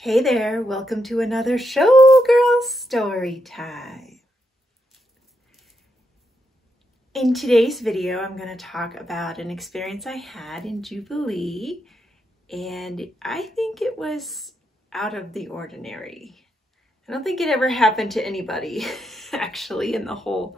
Hey there, welcome to another Showgirl Story Time. In today's video, I'm going to talk about an experience I had in Jubilee, and I think it was out of the ordinary. I don't think it ever happened to anybody, actually, in the whole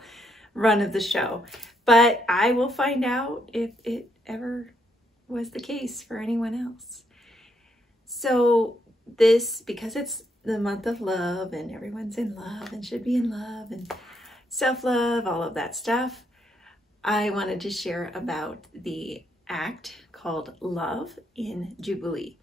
run of the show, but I will find out if it ever was the case for anyone else. So this, because it's the month of love and everyone's in love and should be in love and self-love, all of that stuff, I wanted to share about the act called Love in Jubilee.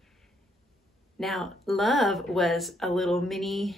Now, Love was a little mini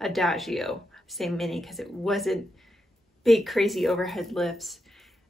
adagio. I say mini because it wasn't big, crazy overhead lifts,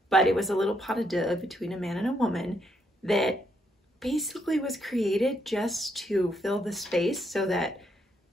but it was a little pas de deux between a man and a woman that basically was created just to fill the space so that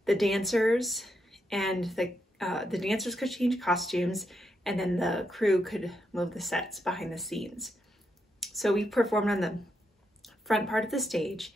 the dancers and the uh, the dancers could change costumes and then the crew could move the sets behind the scenes. So we performed on the front part of the stage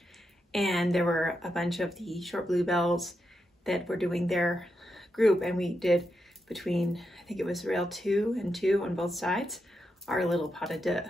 and there were a bunch of the short bluebells that were doing their group and we did between I think it was rail two and two on both sides our little pas de deux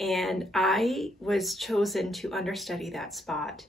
and I was chosen to understudy that spot.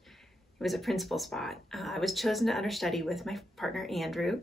It was a principal spot. Uh, I was chosen to understudy with my partner Andrew,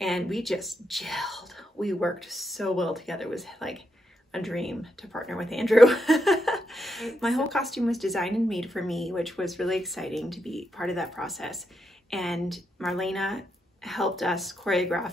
and we just gelled. We worked so well together. It was like a dream to partner with Andrew. my whole costume was designed and made for me, which was really exciting to be part of that process. And Marlena helped us choreograph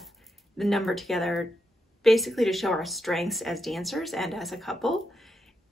the number together basically to show our strengths as dancers and as a couple.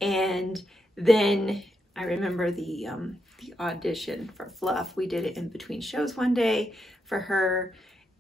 And then I remember the um, the audition for Fluff. We did it in between shows one day for her,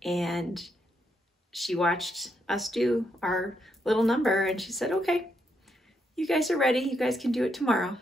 and she watched us do our little number, and she said, "Okay, you guys are ready. You guys can do it tomorrow."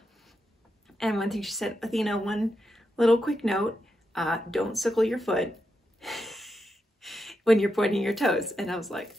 And one thing she said, Athena, one little quick note: uh, don't sickle your foot when you're pointing your toes. And I was like,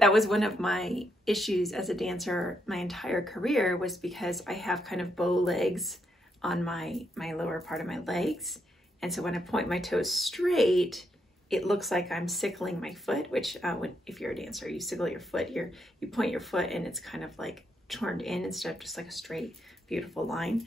that was one of my issues as a dancer my entire career was because I have kind of bow legs on my my lower part of my legs. And so when I point my toes straight it looks like I'm sickling my foot which uh, when if you're a dancer you sickle your foot you you point your foot and it's kind of like turned in instead of just like a straight beautiful line.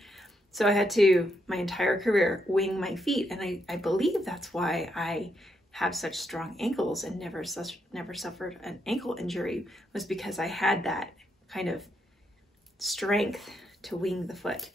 So I had to my entire career wing my feet. And I, I believe that's why I have such strong ankles and never such never suffered an ankle injury was because I had that kind of strength to wing the foot.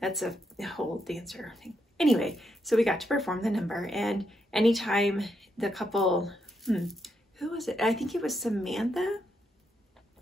That's a, a whole dancer thing. Anyway, so we got to perform the number and anytime the couple, hmm, who was it? I think it was Samantha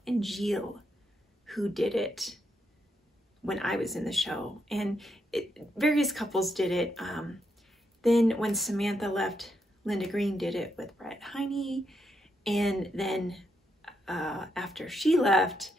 and Jill who did it when I was in the show. And it, various couples did it. Um, then when Samantha left Linda Green did it with Brett Heine. And then uh, after she left,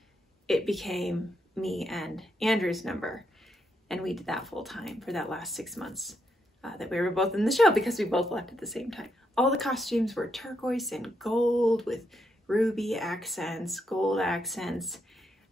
it became me and Andrew's number. And we did that full time for that last six months uh, that we were both in the show because we both left at the same time. All the costumes were turquoise and gold with ruby accents, gold accents.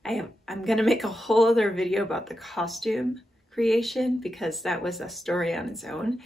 I am, I'm gonna make a whole other video about the costume creation because that was a story on its own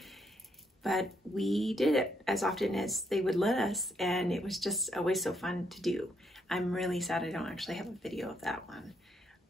but we did it as often as they would let us and it was just always so fun to do. I'm really sad I don't actually have a video of that one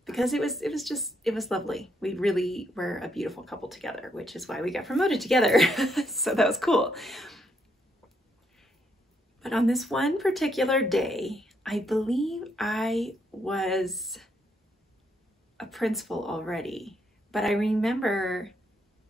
because it was it was just it was lovely. We really were a beautiful couple together, which is why we got promoted together. so that was cool. But on this one particular day, I believe I was a principal already, but I remember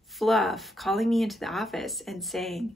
Fluff calling me into the office and saying,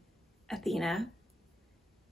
Athena,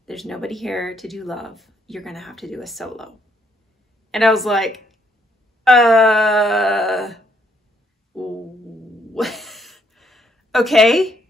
there's nobody here to do love. You're going to have to do a solo. And I was like, uh, okay.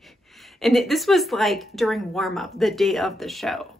And this was like during warm up, the day of the show.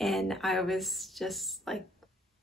And I was just like,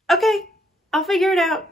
okay, I'll figure it out.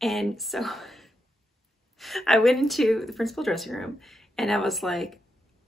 And so I went into the principal dressing room and I was like,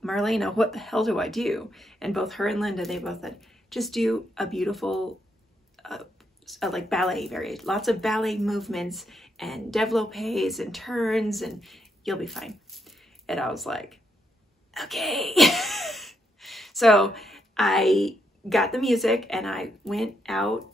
Marlena, what the hell do I do? And both her and Linda, they both said, just do a beautiful, uh, uh, like ballet, very lots of ballet movements and developes and turns, and you'll be fine. And I was like, okay. so I got the music and I went out.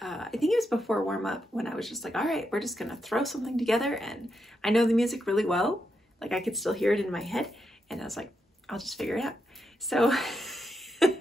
Uh, I think it was before warm up when I was just like, all right, we're just to throw something together. And I know the music really well. Like I could still hear it in my head. And I was like, I'll just figure it out. So I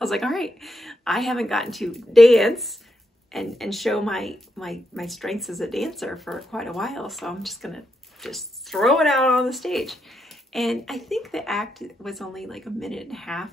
was like, all right, I haven't gotten to dance and, and show my, my, my strengths as a dancer for quite a while. So I'm just to just throw it out on the stage. And I think the act was only like a minute and a half.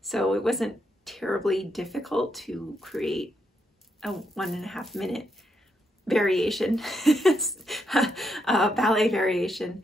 So it wasn't terribly difficult to create a one and a half minute variation, ballet variation.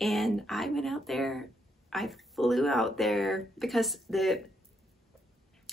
And I went out there, I flew out there because the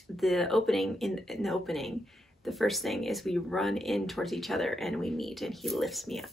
the opening in, in the opening, the first thing is we run in towards each other and we meet and he lifts me up.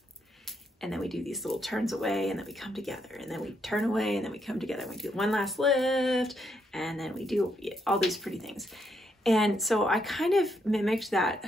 And then we do these little turns away and then we come together. And then we turn away and then we come together and we do one last lift and then we do all these pretty things and so i kind of mimicked that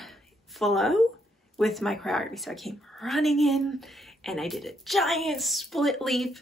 flow with my choreography so i came running in and i did a giant split leap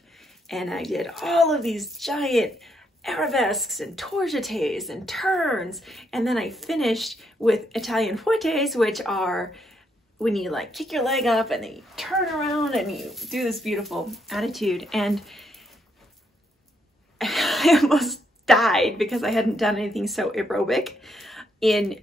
and i did all of these giant arabesques and tour jetés and turns and then i finished with italian fouettes which are when you like kick your leg up and then you turn around and you do this beautiful attitude. And I almost died because I hadn't done anything so aerobic in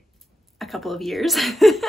a couple of years.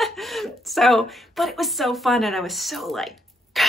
so, but it was so fun and I was so like,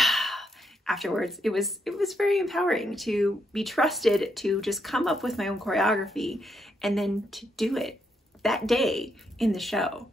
afterwards it was it was very empowering to be trusted to just come up with my own choreography and then to do it that day in the show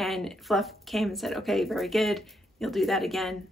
and Fluff came and said, okay, very good. You'll do that again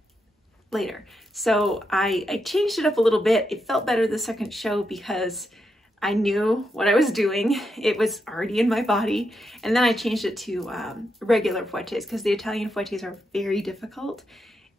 later. So I, I changed it up a little bit. It felt better the second show because I knew what I was doing. It was already in my body. And then I changed it to um, regular fouettes because the Italian fouettes are very difficult.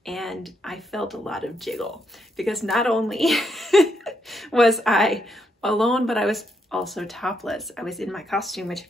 And I felt a lot of jiggle because not only was I alone, but I was also topless. I was in my costume, which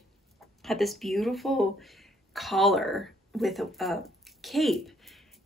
had this beautiful collar with a, a cape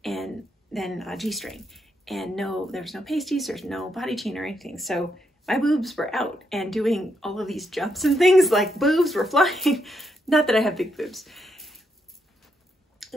and then a G-string. And no, there was no pasties, there's no body chain or anything. So my boobs were out and doing all of these jumps and things like boobs were flying. Not that I have big boobs.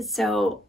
So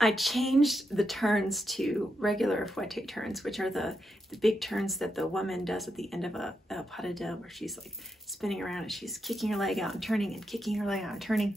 I changed the turns to regular fouette turns, which are the, the big turns that the woman does at the end of a, a pas de deux, where she's like spinning around and she's kicking her leg out and turning and kicking her leg out and turning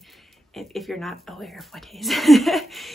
if, if you're not aware of what is.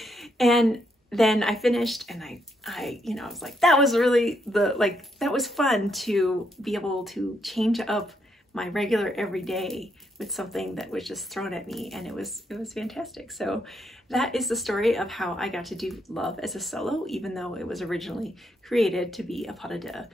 and then I finished and I, I, you know, I was like, that was really the, like, that was fun to be able to change up my regular everyday with something that was just thrown at me and it was, it was fantastic. So that is the story of how I got to do love as a solo, even though it was originally created to be a pas de deux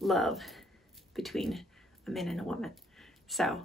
love between a man and a woman. So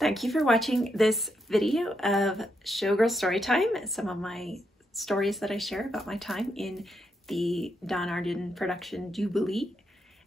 Thank you for watching this video of Showgirl Storytime, some of my stories that I share about my time in the Don Arden production Jubilee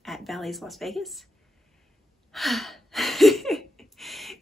at Bally's Las Vegas.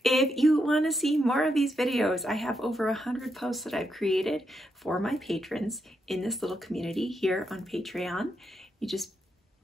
if you want to see more of these videos, I have over a hundred posts that I've created for my patrons in this little community here on Patreon. You just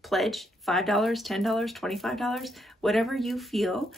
pledge $5, $10, $25, whatever you feel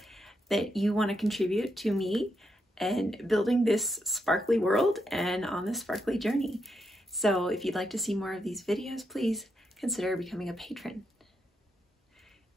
that you want to contribute to me and building this sparkly world and on this sparkly journey. So if you'd like to see more of these videos, please consider becoming a patron.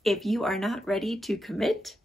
If you are not ready to commit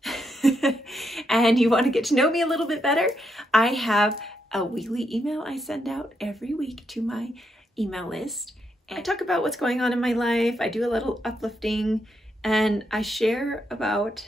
and you want to get to know me a little bit better, I have a weekly email I send out every week to my email list. I talk about what's going on in my life. I do a little uplifting and I share about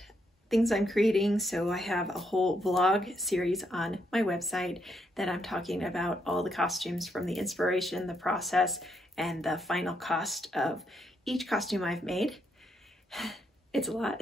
things I'm creating. So I have a whole vlog series on my website that I'm talking about all the costumes from the inspiration, the process, and the final cost of each costume I've made. It's a lot.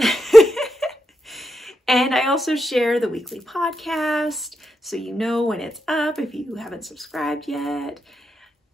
and I also share the weekly podcast so you know when it's up if you haven't subscribed yet.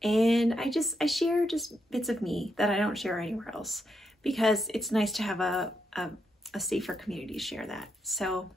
And I just, I share just bits of me that I don't share anywhere else because it's nice to have a, a a safer community share that. So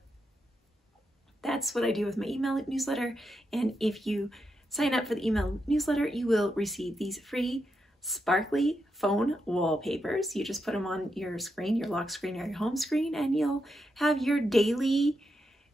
that's what I do with my email newsletter. And if you sign up for the email newsletter, you will receive these free sparkly phone wallpapers. You just put them on your screen, your lock screen or your home screen, and you'll have your daily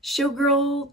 showgirl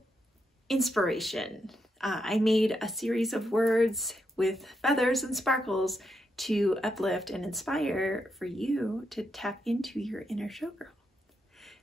inspiration. Uh, I made a series of words with feathers and sparkles to uplift and inspire for you to tap into your inner showgirl.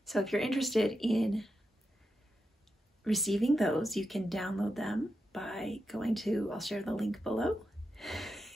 So if you're interested in receiving those, you can download them by going to, I'll share the link below.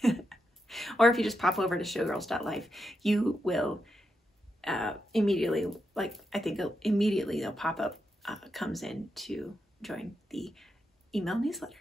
or if you just pop over to showgirls.life, you will uh, immediately, like I think immediately they'll pop up, uh, comes in to join the email newsletter.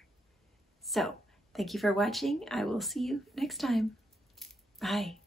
So thank you for watching. I will see you next time. Bye.